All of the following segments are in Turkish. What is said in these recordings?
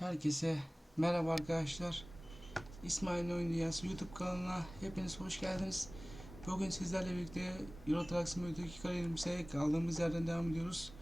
Herkese merhaba arkadaşlar. İsmail'in Oyun YouTube kanalına hepiniz hoş geldiniz. Bugün sizlerle birlikte Euro Truck Simulator 2 kariyerimize kaldığımız yerden devam ediyoruz.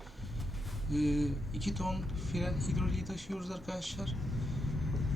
2 ton fren hidroliği taşıyoruz arkadaşlar.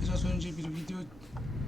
Biraz önce bir video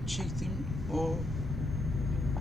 çektim. O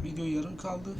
video yarım kaldı.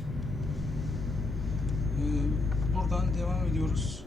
Ee, buradan devam ediyoruz.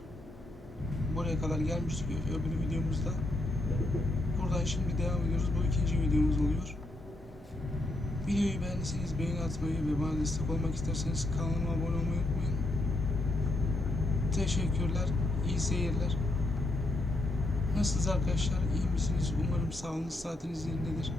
Buraya kadar gelmiştik öbür videomuzda. Buradan şimdi devam ediyoruz. Bu ikinci videomuz oluyor. Videoyu beğendiyseniz beğeni atmayı ve bana destek olmak isterseniz kanalıma abone olmayı unutmayın. Teşekkürler. iyi seyirler. Nasılsınız arkadaşlar? İyi misiniz? Umarım sağlığınız saatiniz yerindedir.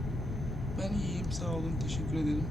Ben iyiyim. Sağ olun. Teşekkür ederim.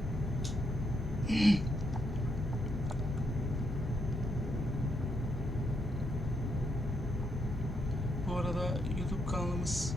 Bu arada YouTube kanalımız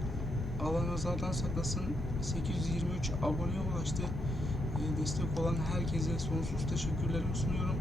Allah nazardan saklasın 823 aboneye ulaştı. Ee, destek olan herkese sonsuz teşekkürlerimi sunuyorum.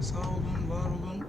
Sağ olun, var olun.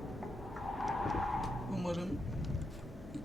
Umarım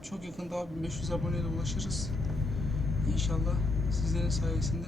çok yakında 1500 aboneye ulaşırız. İnşallah sizlerin sayesinde.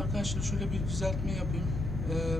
Arkadaşlar şöyle bir düzeltme yapayım. Ee,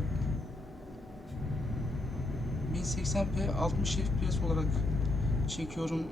1080p 60 fps olarak çekiyorum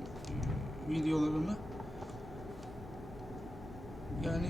videolarımı. Yani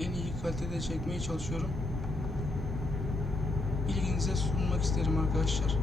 en iyi kalitede çekmeye çalışıyorum. Bilginize sunmak isterim arkadaşlar.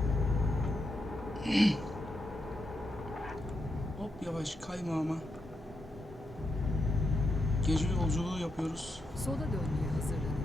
Hop yavaş kayma ama. Gece yolculuğu yapıyoruz. Sola dönmeye hazırlanın.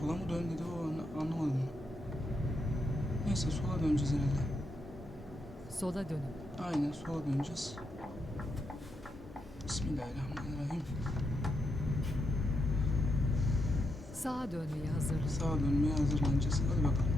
Sola mı dön dedi o an- anlamadım. Neyse sola döneceğiz herhalde. Sola dönün. Aynen sola döneceğiz. Bismillahirrahmanirrahim. Sağa dönmeye hazırlanın. Sağa dönmeye hazırlanacağız. Hadi bakalım.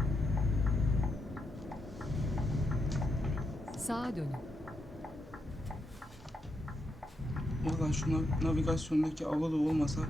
Sağa dönün. Valla şu nav- navigasyondaki ava da olmasa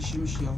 işimiş ya.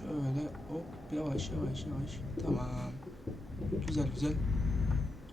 Şöyle hop yavaş yavaş yavaş. Tamam. Güzel güzel.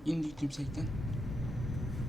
İndik tümsekten.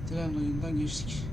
Tren rayından geçtik.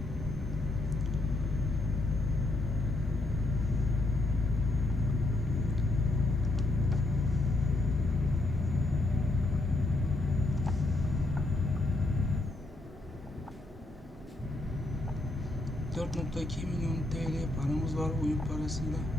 ...4.2 milyon TL paramız var oyun parasıyla.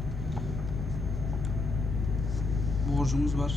Borcumuz var.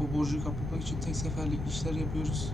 O borcu kapatmak için tek seferlik işler yapıyoruz.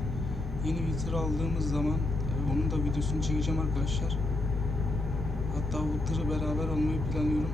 Yeni bir tır aldığımız zaman e, onun da videosunu çekeceğim arkadaşlar. Hatta bu tırı beraber almayı planlıyorum.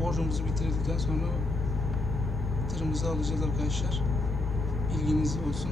Borcumuzu bitirdikten sonra tırımızı alacağız arkadaşlar. Bilginiz olsun.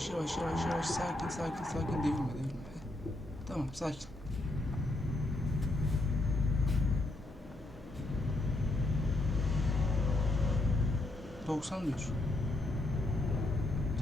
Yavaş yavaş yavaş yavaş sakin sakin sakin devirme devirme. Tamam sakin. Doksan diyor.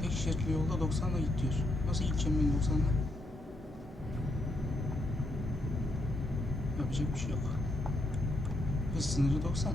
Tek şeritli yolda 90'la git diyor. Nasıl gideceğim ben 90'la? Yapacak bir şey yok. Hız sınırı 90.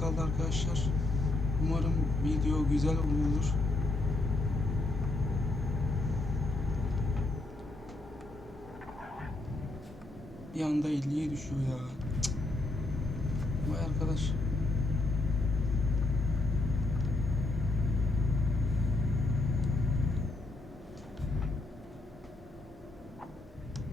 kaldı arkadaşlar. Umarım video güzel olur. Bir anda 50'ye düşüyor ya. Cık. Vay arkadaş.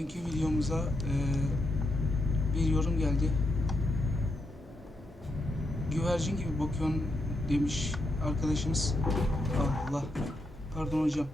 Dünkü videomuza eee, bir yorum geldi. Güvercin gibi bakıyorsun demiş arkadaşımız. Allah. Pardon hocam.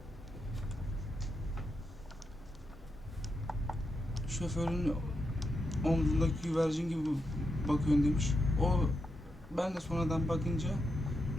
Şoförün omzundaki güvercin gibi bakıyorsun demiş. O ben de sonradan bakınca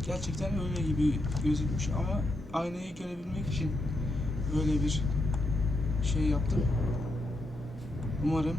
gerçekten öyle gibi gözükmüş ama aynayı görebilmek için böyle bir şey yaptım. Umarım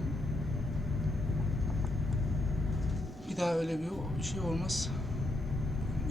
bir daha öyle bir şey olmaz.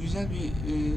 Güzel bir e,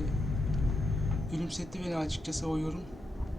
gülümsetti beni açıkçası o yorum.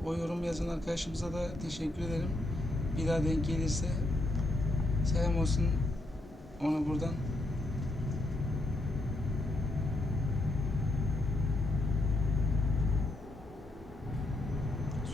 O yorum yazan arkadaşımıza da teşekkür ederim. Bir daha denk gelirse selam olsun ona buradan.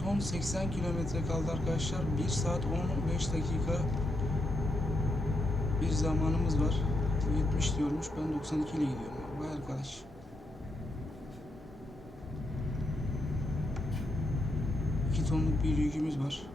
Son 80 kilometre kaldı arkadaşlar. 1 saat 15 dakika bir zamanımız var. 70 diyormuş. Ben 92 ile gidiyorum. Vay arkadaş. İki tonluk bir yükümüz var.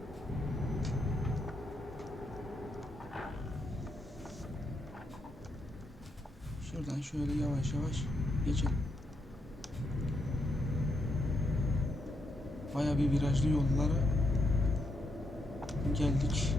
Şuradan şöyle yavaş yavaş geçelim. Baya bir virajlı yollara geldik.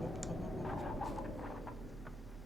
Hop, hop, hop.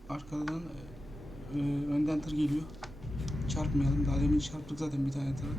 Arkadan e, e, önden tır geliyor. Çarpmayalım. Daha demin çarptık zaten bir tane tıra.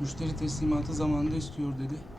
Müşteri teslimatı zamanında istiyor dedi.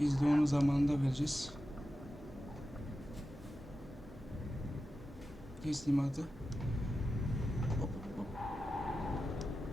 Biz de onu zamanında vereceğiz. Teslimatı. Hop, hop.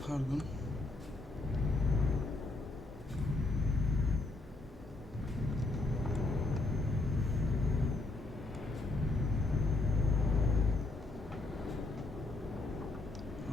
Pardon.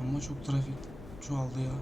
Ama çok trafik çoğaldı ya.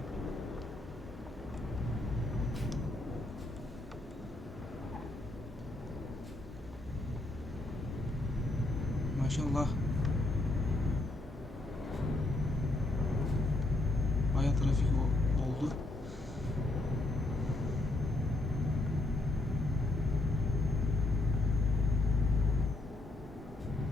Maşallah. Baya trafik oldu.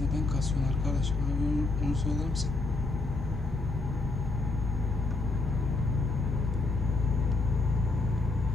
Neden kasıyorsun arkadaş? Bana onu söyler misin?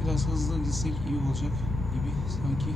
Biraz hızlı gitsek iyi olacak gibi sanki.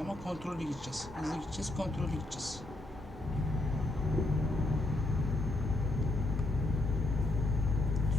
Ama kontrollü gideceğiz. Hızlı gideceğiz, kontrollü gideceğiz.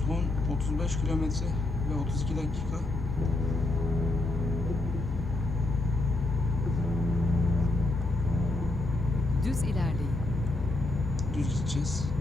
Son 35 kilometre ve 32 dakika. Düz ilerleyin. Düz gideceğiz.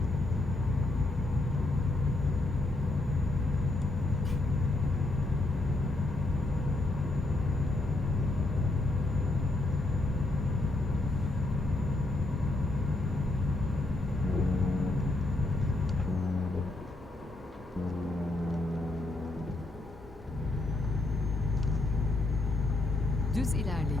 Düz ilerleyin.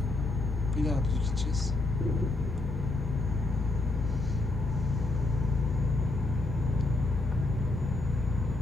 Bir daha düz gideceğiz.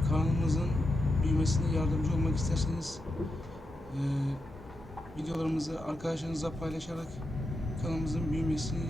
Kanalımızın büyümesine yardımcı olmak isterseniz eee, videolarımızı arkadaşlarınızla paylaşarak kanalımızın büyümesini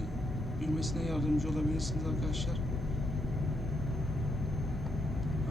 büyümesine yardımcı olabilirsiniz arkadaşlar.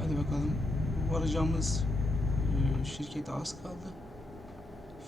Hadi bakalım. Varacağımız eee, şirkete az kaldı.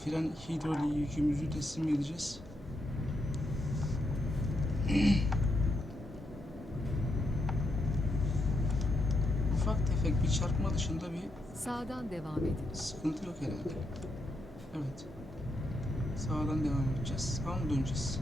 Fren hidroliği yükümüzü teslim edeceğiz. Ufak tefek bir çarpma dışında bir Sağdan devam edin. sıkıntı yok herhalde. Evet. Sağdan devam edeceğiz. Sağa mı döneceğiz?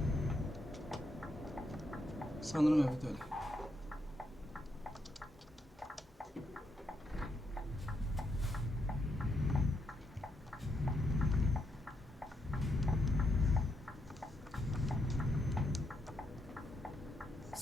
Sanırım evet öyle.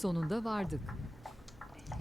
Sonunda vardık.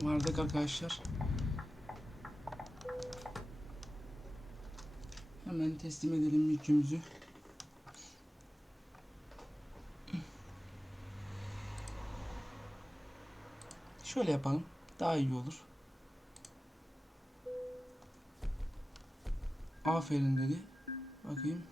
Vardık arkadaşlar. Hemen teslim edelim yükümüzü. Şöyle yapalım. Daha iyi olur. Aferin dedi. Bakayım.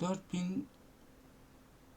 4000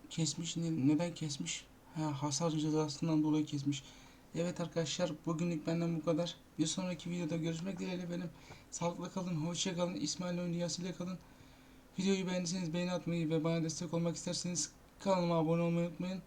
kesmiş. Ne- Neden kesmiş? Ha, hasar cezasından dolayı kesmiş. Evet arkadaşlar bugünlük benden bu kadar. Bir sonraki videoda görüşmek dileğiyle efendim. Sağlıkla kalın, hoşça kalın. İsmail Oyun ile kalın. Videoyu beğendiyseniz beğeni atmayı ve bana destek olmak isterseniz kanalıma abone olmayı unutmayın.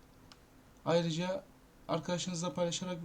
Ayrıca arkadaşlarınızla paylaşarak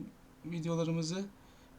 videolarımızı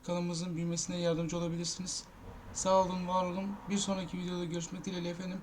kanalımızın büyümesine yardımcı olabilirsiniz. Sağ olun, var olun. Bir sonraki videoda görüşmek dileğiyle efendim.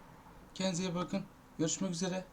Kendinize iyi bakın. Görüşmek üzere.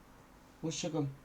Hoşçakalın.